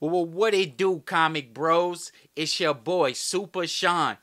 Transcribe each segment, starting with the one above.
Well, what it do, comic bros? It's your boy, Supa Shaun.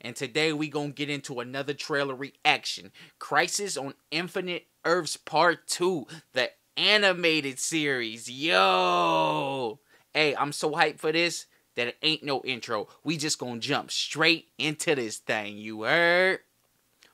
And today we gonna get into another trailer reaction. Crisis on Infinite Earths Part 2, the animated series. Yo! Hey, I'm so hyped for this that it ain't no intro. We just gonna jump straight into this thing, you heard?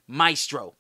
Maestro.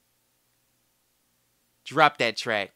Drop that track.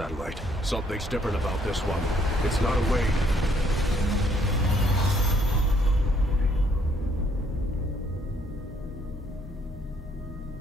Satellite, something's different about this one. It's not a wave.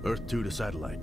Earth 2 to satellite.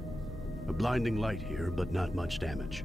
A blinding light here, but not much damage.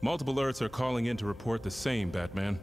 Multiple Earths are calling in to report the same, Batman.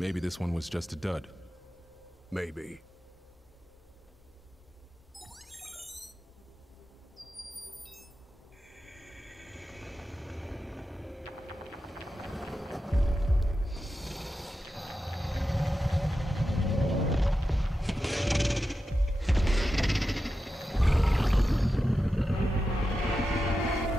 Maybe this one was just a dud. Maybe.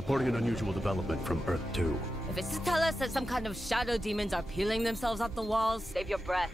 Reporting an unusual development from Earth 2. If it's to tell us that some kind of shadow demons are peeling themselves off the walls, Save your breath.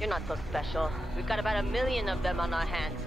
You're not so special. We've got about a million of them on our hands.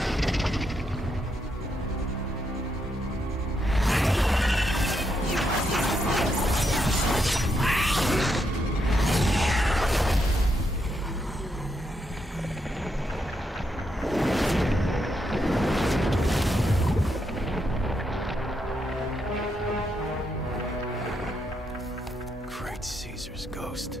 Caesar's ghost.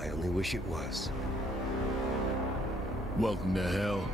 I only wish it was. Welcome to hell.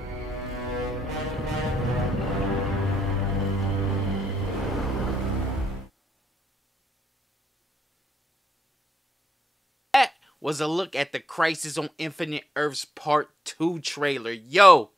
That was a look at the Crisis on Infinite Earths Part 2 trailer. Yo,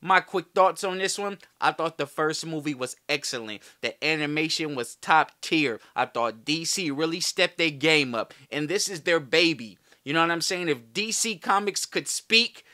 my quick thoughts on this one. I thought the first movie was excellent. The animation was top tier. I thought DC really stepped their game up. And this is their baby. You know what I'm saying? If DC Comics could speak,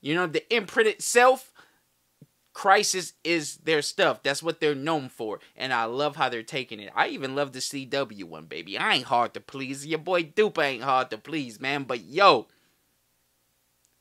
you know, the imprint itself, Crisis is their stuff. That's what they're known for. And I love how they're taking it. I even love the CW one, baby. I ain't hard to please. Your boy Dupe ain't hard to please, man. But yo,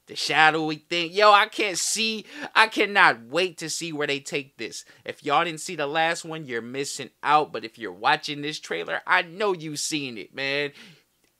the shadowy thing. Yo, I can't see. I cannot wait to see where they take this. If y'all didn't see the last one, you're missing out. But if you're watching this trailer, I know you've seen it, man.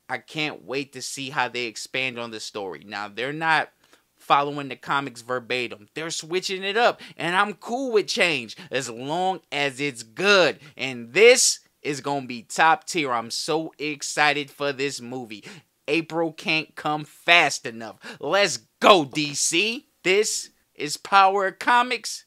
I can't wait to see how they expand on the story. Now, they're not following the comics verbatim. They're switching it up, and I'm cool with change as long as it's good. And this is going to be top tier. I'm so excited for this movie. April can't come fast enough. Let's go, DC. This is Power Comics.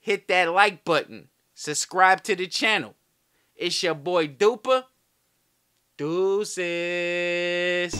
Hit that like button. Subscribe to the channel. It's your boy Duper. Deuces.